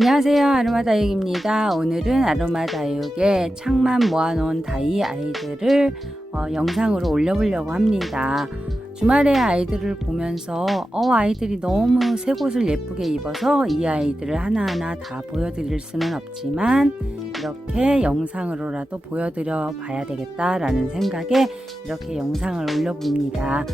안녕하세요. 아로마 다육입니다. 오늘은 아로마 다육에 창만 모아놓은 다이 아이들을 어, 영상으로 올려보려고 합니다. 주말에 아이들을 보면서 어 아이들이 너무 새 곳을 예쁘게 입어서 이 아이들을 하나하나 다 보여드릴 수는 없지만 이렇게 영상으로라도 보여드려 봐야 되겠다라는 생각에 이렇게 영상을 올려봅니다.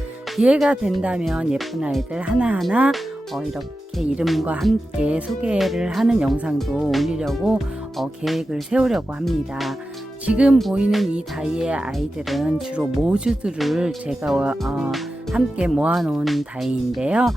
기회가 된다면 예쁜 아이들 하나하나 어, 이렇게 이름과 함께 소개를 하는 영상도 올리려고 어, 계획을 세우려고 합니다. 지금 보이는 이 다이의 아이들은 주로 모주들을 제가 어, 함께 모아놓은 다이인데요.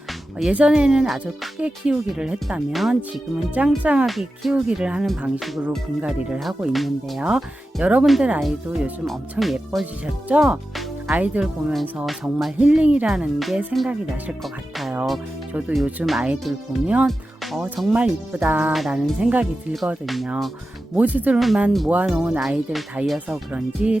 어, 예전에는 아주 크게 키우기를 했다면 지금은 짱짱하게 키우기를 하는 방식으로 분갈이를 하고 있는데요. 여러분들 아이도 요즘 엄청 예뻐지셨죠? 아이들 보면서 정말 힐링이라는 게 생각이 나실 것 같아요. 저도 요즘 아이들 보면 어, 정말 이쁘다라는 생각이 들거든요. 모주들만 모아놓은 아이들 다이어서 그런지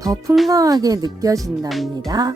더 풍성하게 느껴진답니다.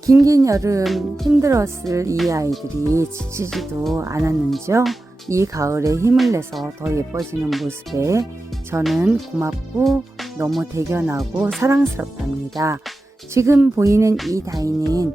긴긴 여름 힘들었을 이 아이들이 지치지도 않았는지요? 이 가을에 힘을 내서 더 예뻐지는 모습에 저는 고맙고 너무 대견하고 사랑스럽답니다. 지금 보이는 이 다이는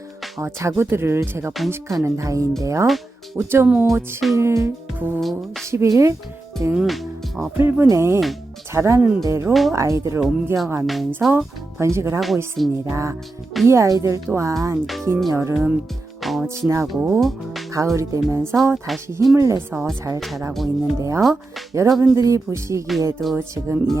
어, 자구들을 제가 번식하는 다이인데요. 5.5, 7, 9, 11 등 어, 풀분에 자라는 대로 아이들을 옮겨가면서 번식을 하고 있습니다. 이 아이들 또한 긴 여름 어, 지나고 가을이 되면서 다시 힘을 내서 잘 자라고 있는데요. 여러분들이 보시기에도 지금 이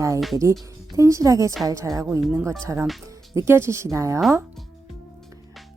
아이들이 튼실하게 잘 자라고 있는 것처럼 느껴지시나요?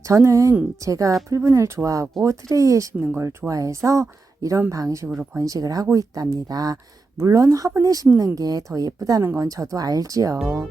저는 제가 풀분을 좋아하고 트레이에 심는 걸 좋아해서 이런 방식으로 번식을 하고 있답니다. 물론 화분에 심는 게 더 예쁘다는 건 저도 알지요.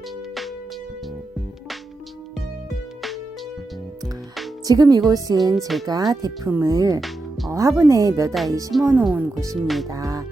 지금 이곳은 제가 대품을 어, 화분에 몇 아이 심어 놓은 곳입니다.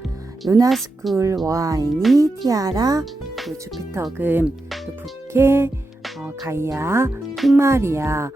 요나스쿨 워아이니 티아라 또 주피터금 또 부케 어, 가이아 핑마리아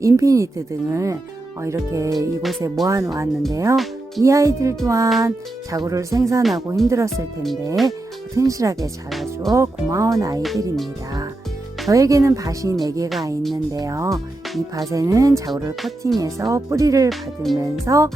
인피니트 등을 어, 이렇게 이곳에 모아 놓았는데요. 이 아이들 또한 자구를 생산하고 힘들었을 텐데 튼실하게 자라주어 고마운 아이들입니다. 저에게는 밭이 4개가 있는데요. 이 밭에는 자구를 커팅해서 뿌리를 받으면서 어,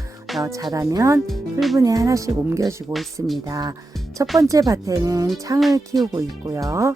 자라면 풀분에 하나씩 옮겨주고 있습니다. 첫 번째 밭에는 창을 키우고 있고요.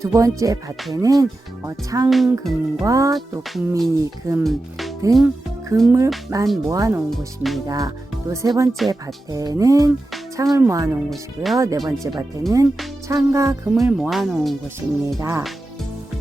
두 번째 밭에는 어, 창금과 또 국민이 금 등 금을만 모아놓은 곳입니다. 또 세 번째 밭에는 창을 모아놓은 곳이고요. 네 번째 밭에는 창과 금을 모아놓은 곳입니다.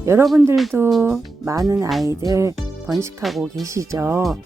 여러분들도 많은 아이들 번식하고 계시죠?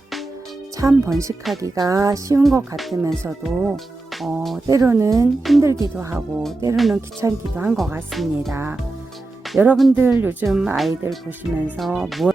참 번식하기가 쉬운 것 같으면서도 어, 때로는 힘들기도 하고 때로는 귀찮기도 한 것 같습니다. 여러분들 요즘 아이들 보시면서 무엇,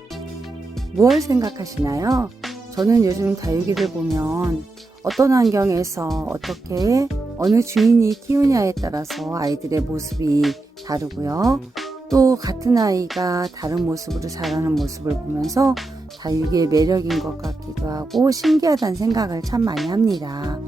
무엇 생각하시나요? 저는 요즘 다육이를 보면 어떤 환경에서 어떻게 어느 주인이 키우냐에 따라서 아이들의 모습이 다르고요. 또 같은 아이가 다른 모습으로 자라는 모습을 보면서 다육이의 매력인 것 같기도 하고 신기하다는 생각을 참 많이 합니다.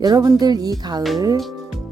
여러분들 이 가을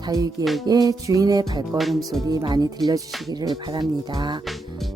다육이에게 주인의 발걸음 소리 많이 들려주시기를 바랍니다.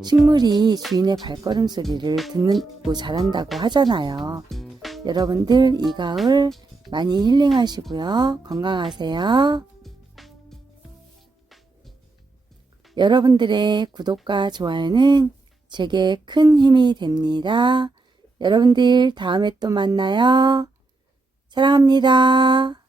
식물이 주인의 발걸음 소리를 듣고 자란다고 하잖아요. 여러분들 이 가을 많이 힐링하시고요. 건강하세요. 여러분들의 구독과 좋아요는 제게 큰 힘이 됩니다. 여러분들 다음에 또 만나요. 사랑합니다.